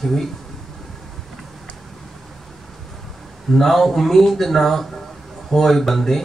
लिखी हुई। ना उम्मीद ना होए बंदे,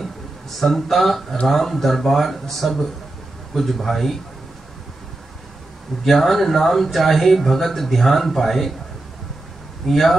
संता, राम दरबार, सब कुछ भाई। ज्ञान नाम चाहे भगत ध्यान पाए, या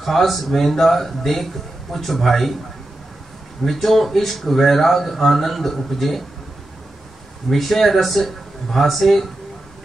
खास वेंदा देख पुछ भाई। विचों इश्क वैराग आनंद उपजे, विषय रस भासे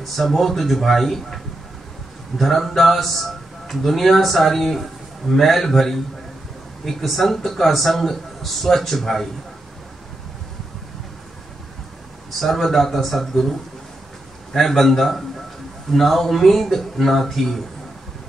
सबो तुझ भाई। धर्मदास, दुनिया सारी मैल भरी, एक संत का संग स्वच्छ भाई। सर्वदाता सदगुरु, ऐं बंदा, ना उम्मीद ना थी।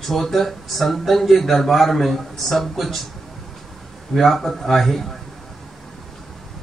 छो संतन जे दरबार में सब कुछ व्यापत आहे।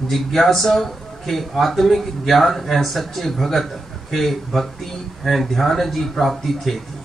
जिज्ञासा खे आत्मिक ज्ञान ऐं सच्चे भगत खे भक्ति ऐं ध्यान जी प्राप्ति थिए थी।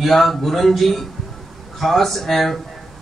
या गुरुनि जी ख़ासि ऐं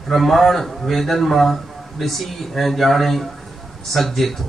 प्रमाण वेदन माँ ॾिसी ऐं ॼाणे सघिजे थो।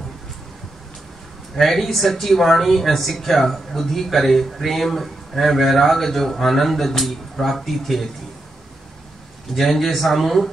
अहिड़ी सची वाणी ऐं सिख्या ॿुधी करे प्रेम ऐं वैराग जो आनंद जी प्राप्ति थिए थी। जंहिंजे साम्हूं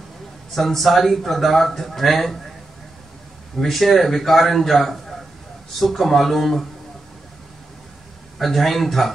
संसारी पदार्थ ऐं विषय विकारनि जा सुख मालूम अझाइनि था।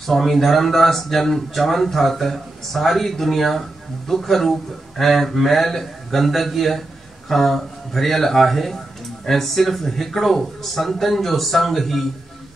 स्वामी धर्मदास जन चवनि था त सारी दुनिया दुख रूप ऐं मैल गंदगीअ खां भरियल आहे, ऐं सिर्फ़ हिकिड़ो संतन जो संग ही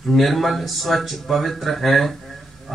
निर्मल, स्वच्छ, पवित्र ऐं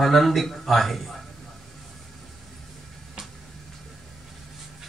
आनंदिक आहे।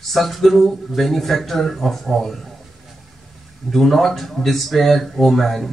Satguru benefactor of all do not despair O man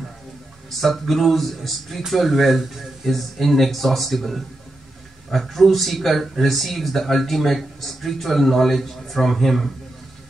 Satguru's spiritual wealth is inexhaustible. A true seeker receives the ultimate spiritual knowledge from him,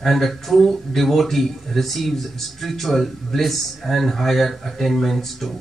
and a true devotee receives spiritual bliss and higher attainments too.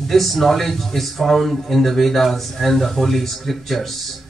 This knowledge is found in the Vedas and the Holy Scriptures.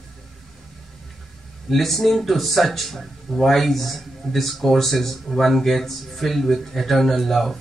Listening to such wise discourses, one gets filled with eternal love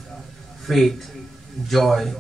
faith, joy,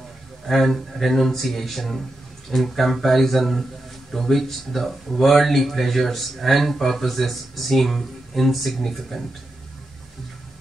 and renunciation, in comparison to which the worldly pleasures and purposes seem insignificant.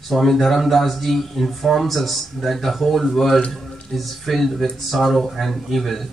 Swami Dharamdas ji informs us that the whole world is filled with sorrow and evil,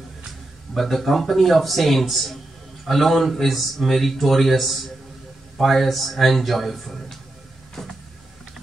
but the company of saints alone is meritorious, pious, and joyful.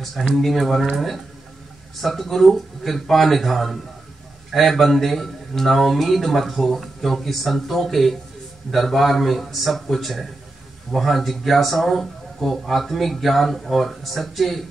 इसका हिंदी में वर्णन है सतगुरु, कृपा निधान। ए बंदे नाउमीद मत हो, क्योंकि संतों के दरबार में सब कुछ है। वहाँ जिज्ञासाओं को आत्मिक ज्ञान और सच्चे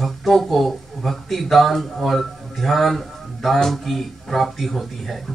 भक्तों को भक्ति दान और ध्यान दान की प्राप्ति होती है।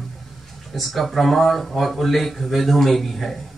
इसका प्रमाण और उल्लेख वेदों में भी है।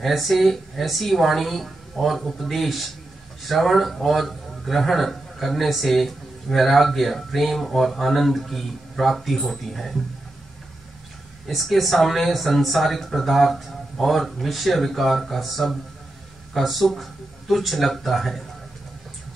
ऐसे, ऐसी वाणी और उपदेश श्रवण और ग्रहण करने से वैराग्य, प्रेम और आनंद की प्राप्ति होती है। इसके सामने संसारिक पदार्थ और विषय विकार का सब, का सुख तुच्छ लगता है।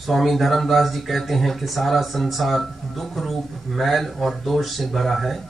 स्वामी धर्मदास जी कहते हैं कि सारा संसार दुख रूप, मैल और दोष से भरा है।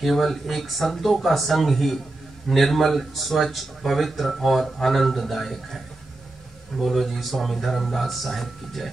केवल एक संतों का संग ही निर्मल, स्वच्छ, पवित्र और आनंददायक है। बोलो जी, स्वामी धर्मदास साहिब की जय।